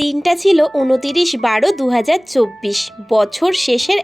দিনটা ছিল উনতিরিশ বারো দু বছর শেষের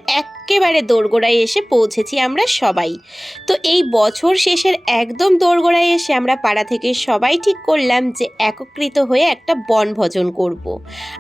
একেবারে দোরগোড়ায় এসে পৌঁছেছি আমরা সবাই। তো এই বছর শেষের একদম দোরগোড়ায় এসে আমরা পাড়া থেকে সবাই ঠিক করলাম যে একত্রিত হয়ে একটা বনভোজন করব।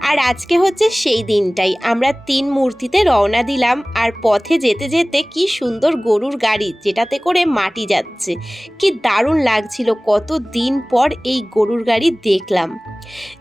আর আজকে হচ্ছে সেই দিনটাই। আমরা তিন মূর্তিতে রওনা দিলাম। আর পথে যেতে যেতে কি সুন্দর গরুর গাড়ি যেটাতে করে মাটি যাচ্ছে। কি দারুণ লাগছিল। কত দিন পর এই গরুর গাড়ি দেখলাম।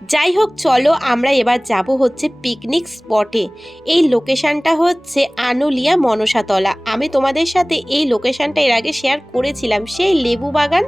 যাই হোক, চলো আমরা এবার যাব হচ্ছে পিকনিক স্পটে এই লোকেশনটা হচ্ছে আনুলিয়া মনসাতলা আমি তোমাদের সাথে এই লোকেশনটা এর আগে শেয়ার করেছিলাম, সেই লেবু বাগান।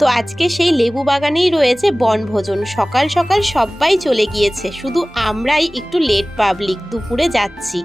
তো আজকে সেই লেবু বাগানেই রয়েছে বনভোজন। সকাল সকাল সবাই চলে গিয়েছে, শুধু আমরাই একটু লেট পাবলিক দুপুরে যাচ্ছি।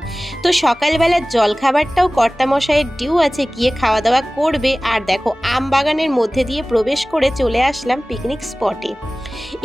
তো সকালবেলার জলখাবারটাও কর্তামশাইয়ের ডিউ আছে, গিয়ে খাওয়া দাওয়া করবে। আর দেখো, আম বাগানের মধ্যে দিয়ে প্রবেশ করে চলে আসলাম পিকনিক স্পটে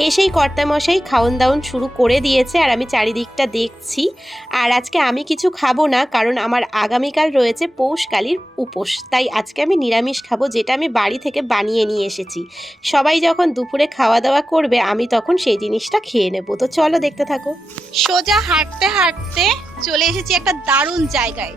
এসেই কর্তামশাই খাওন দাওন শুরু করে দিয়েছে, আর আমি চারিদিকটা দেখছি। আর আজকে আমি কিছু খাব না, কারণ আমার আগামীকাল রয়েছে পৌষকালীর উপোস। তাই আজকে আমি নিরামিষ খাব, যেটা আমি বাড়ি থেকে বানিয়ে নিয়ে এসেছি। সবাই যখন দুপুরে খাওয়া দাওয়া করবে, আমি তখন সেই জিনিসটা খেয়ে নেব। তো চলো দেখতে থাকো। সোজা হাঁটতে হাঁটতে চলে এসেছি একটা দারুণ জায়গায়।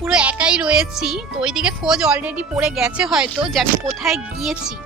পুরো একাই রয়েছি, তো ওইদিকে খোঁজ অলরেডি পড়ে গেছে হয়তো যে আমি কোথায় গিয়েছি।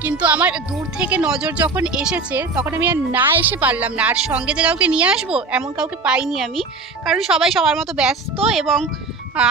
কিন্তু আমার দূর থেকে নজর যখন এসেছে, তখন আমি আর না এসে পারলাম না। আর সঙ্গে যে কাউকে নিয়ে আসব, এমন কাউকে পাইনি আমি। কারণ সবাই সবার মতো ব্যস্ত এবং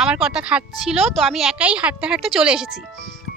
আমার কর্তা খাচ্ছিল, তো আমি একাই হাঁটতে হাঁটতে চলে এসেছি।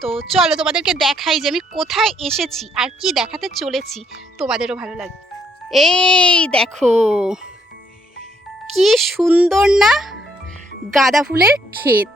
তো চলো তোমাদেরকে দেখাই যে আমি কোথায় এসেছি আর কি দেখাতে চলেছি। তোমাদেরও ভালো লাগবে এই দেখো, কি সুন্দর না? গাঁদা ফুলের ক্ষেত।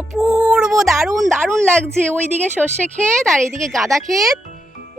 অপূর্ব, দারুণ দারুণ লাগছে। ওইদিকে সর্ষে ক্ষেত আর এইদিকে গাঁদা ক্ষেত,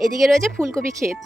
এদিকে রয়েছে ফুলকপি ক্ষেত।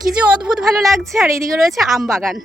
কি যে অদ্ভুত ভালো লাগছে আর এইদিকে রয়েছে আম বাগান।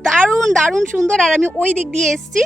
দারুণ দারুণ সুন্দর। আর আমি ওই দিক দিয়ে এসছি।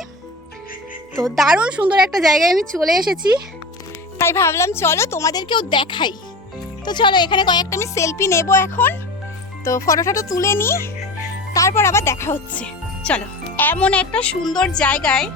তো দারুণ সুন্দর একটা জায়গায় আমি চলে এসেছি। তাই ভাবলাম, চলো তোমাদেরকেও দেখাই। তো চলো, এখানে কয়েকটা আমি সেলফি নেব এখন। তো ফটো ফটো তুলে নিই। তারপর আবার দেখা হচ্ছে। চলো, এমন একটা সুন্দর জায়গায়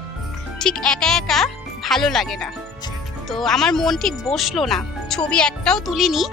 ঠিক একা একা ভালো লাগে না। তো আমার মন ঠিক বসল না। ছবি একটাও তুলিনি।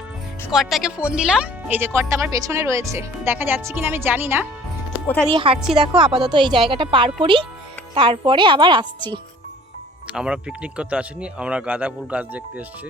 কর্তাকে ফোন দিলাম। এই যে কর্তা আমার পেছনে রয়েছে। দেখা যাচ্ছে কিনা আমি জানি না। কোথা দিয়ে হাঁটছি দেখো আপাতত এই জায়গাটা পার করি তারপরে আবার আসছি। আমরা পিকনিক করতে আসিনি আমরা গাঁদা ফুল গাছ দেখতে এসেছি।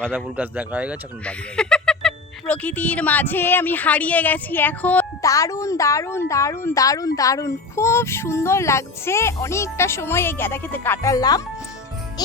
গাঁদা ফুল গাছ দেখা হয়ে গেছে এখন বাড়ি প্রকৃতির মাঝে আমি হারিয়ে গেছি এখন। দারুণ দারুণ দারুণ দারুণ দারুণ। খুব সুন্দর লাগছে অনেকটা সময় এই গাঁদা খেতে কাটালাম।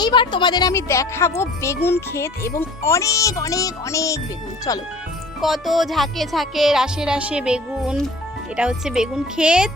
এইবার তোমাদের আমি দেখাবো বেগুন ক্ষেত এবং অনেক অনেক অনেক বেগুন। চলো কত ঝাঁকে ঝাঁকে রাশে রাশে বেগুন। এটা হচ্ছে বেগুন ক্ষেত।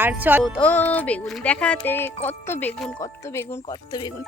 আর চলো তো বেগুন দেখাতে কত বেগুন কত বেগুন কত বেগুন।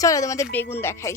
চলো তোমাদের বেগুন দেখাই।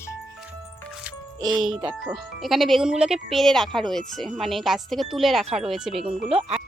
এই দেখো এখানে বেগুনগুলোকে পেরে রাখা রয়েছে মানে গাছ থেকে তুলে রাখা রয়েছে বেগুনগুলো। আর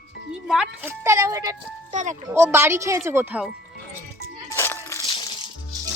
ও বাড়ি খেয়েছে কোথাও?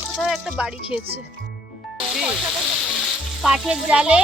কোথাও একটা বাড়ি খেয়েছে। কাঠের জালে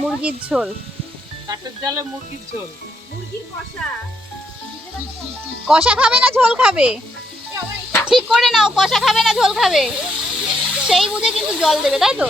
মুরগির ঝোল। কাঠের জালে মুরগির ঝোল। কষা। খাবে না ঝোল খাবে? ঠিক করে নাও কষা খাবে না ঝোল খাবে? সেই বুঝে কিন্তু জল দেবে তাই তো?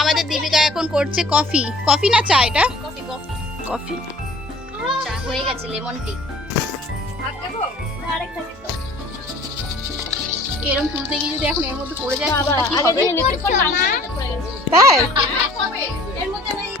আমাদের দীপিকা এখন করছে কফি। কফি না চা এটা? কফি চা হয়ে গেছে লেমন টি। এরকম তুলতে গিয়ে যদি এখন এর মধ্যে পড়ে যায় বাবা কি হবে? তাই? এর মধ্যে আমি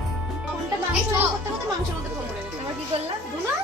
ফোনটা মাংস করতে করতে মাংসের মধ্যে ফোন পড়ে গেছে। আমার কি করলাম? দুনা?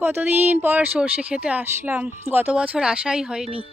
কতদিন পর সর্ষে খেতে আসলাম। গত বছর আসাই হয়নি।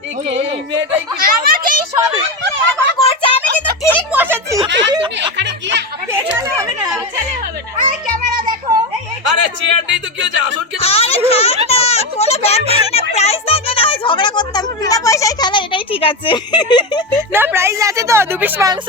এই যে। আমাকেই সবাই মিলে এরকম করছে, আমি কিন্তু ঠিক বসেছি। পেছনে হবে না। এই, ক্যামেরা দেখো। আরে চেয়ার নেই তো কি হয়েছে আসন কে আরে থাক না কোনো ব্যাপার না প্রাইস থাকলে না হয় ঝগড়া করতাম বিনা পয়সায় খেলা এটাই ঠিক আছে না প্রাইস আছে তো দু পিস মাংস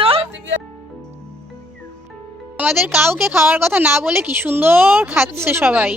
আমাদের কাউকে খাওয়ার কথা না বলে কি সুন্দর খাচ্ছে সবাই।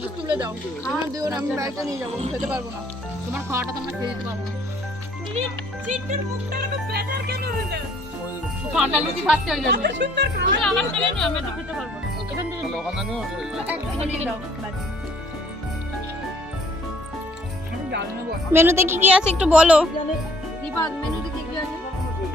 মেনুতে কি কি আছে একটু বলো।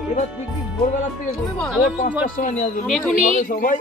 এবার পিকনিক ভোরবেলা থেকে ভোর পাঁচটার সময় নিয়ে আসবে। বেগুনি। সবাই।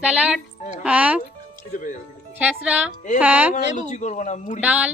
স্যালাড হ্যাঁ। হ্যাঁ। লুচি করব না মুড়ি। ডাল।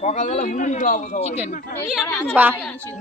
সকালবেলা মুড়ি খাওয়াবো সবাই। চিকেন। বাহ।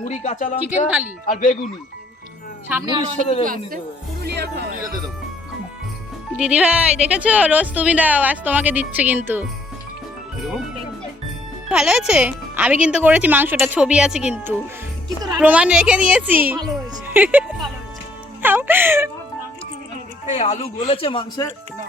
মুড়ি কাঁচা চিকেন থালি। আর বেগুনি। সামনে সাথে বেগুনি আছে। দেবে। দিদি ভাই দেখেছ? রোজ তুমি দাও আজ তোমাকে দিচ্ছে কিন্তু। ভালো আছে? আমি কিন্তু করেছি মাংসটা ছবি আছে কিন্তু। প্রমাণ রেখে দিয়েছি। এই আলু গলেছে মাংসের? না।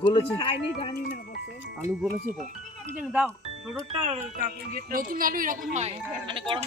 গলেছে। আলু গলেছে তো? নতুন আলু এরকম হয় মানে গরম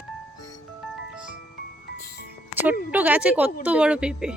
ছোট্ট গাছে কত বড় পেঁপে।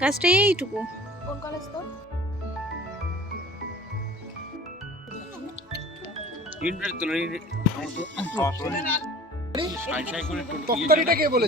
গাছটা এইটুকু।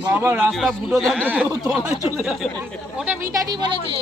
বাবা রাস্তা ফুটো থাকলে কেউ তলায় চলে যাবে ওটা মিতাদি বলেছে।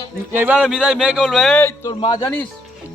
এবারে মিতাই মেয়েকে বলবে এই তোর মা জানিস?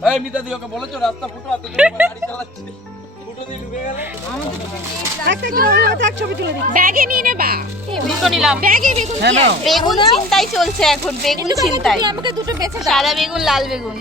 এই মিতাদি ওকে বলেছ রাস্তা ফুটো আর তোর গাড়ি চালাচ্ছে। ফুটো দিয়ে ঢুকে গেলে? ব্যাগে নিয়ে নেবা। দুটো নিলাম। ব্যাগে বেগুন হ্যাঁ, বেগুন চিন্তাই চলছে এখন বেগুন চিন্তাই আমাকে দুটো বেছে সাদা বেগুন লাল বেগুন।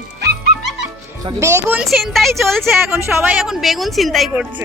বেগুন চিন্তাই চলছে এখন সবাই এখন বেগুন চিন্তাই করছে।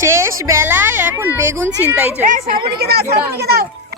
শেষ বেলায় এখন বেগুন চিন্তাই চলছে।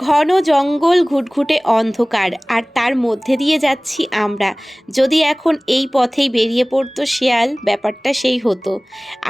ঘন জঙ্গল ঘুটঘুটে অন্ধকার, আর তার মধ্যে দিয়ে যাচ্ছি আমরা। যদি এখন এই পথেই বেরিয়ে পড়তো শেয়াল, ব্যাপারটা সেই হতো।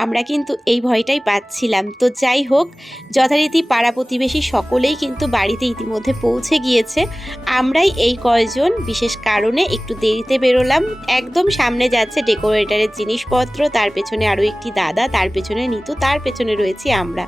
আমরা কিন্তু এই ভয়টাই পাচ্ছিলাম। তো যাই হোক, যথারীতি পাড়া প্রতিবেশী সকলেই কিন্তু বাড়িতে ইতিমধ্যে পৌঁছে গিয়েছে। আমরাই এই কয়জন, বিশেষ কারণে একটু দেরিতে বেরোলাম। একদম সামনে যাচ্ছে ডেকোরেটরের জিনিসপত্র, তার পেছনে আরও একটি দাদা, তার পেছনে নিতু, তার পেছনে রয়েছি আমরা।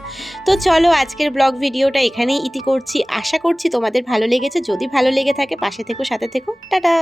তো চলো আজকের ব্লগ ভিডিওটা এখানেই ইতি করছি। আশা করছি তোমাদের ভালো লেগেছে। যদি ভালো লেগে থাকে পাশে থেকো সাথে থেকো। টাটা!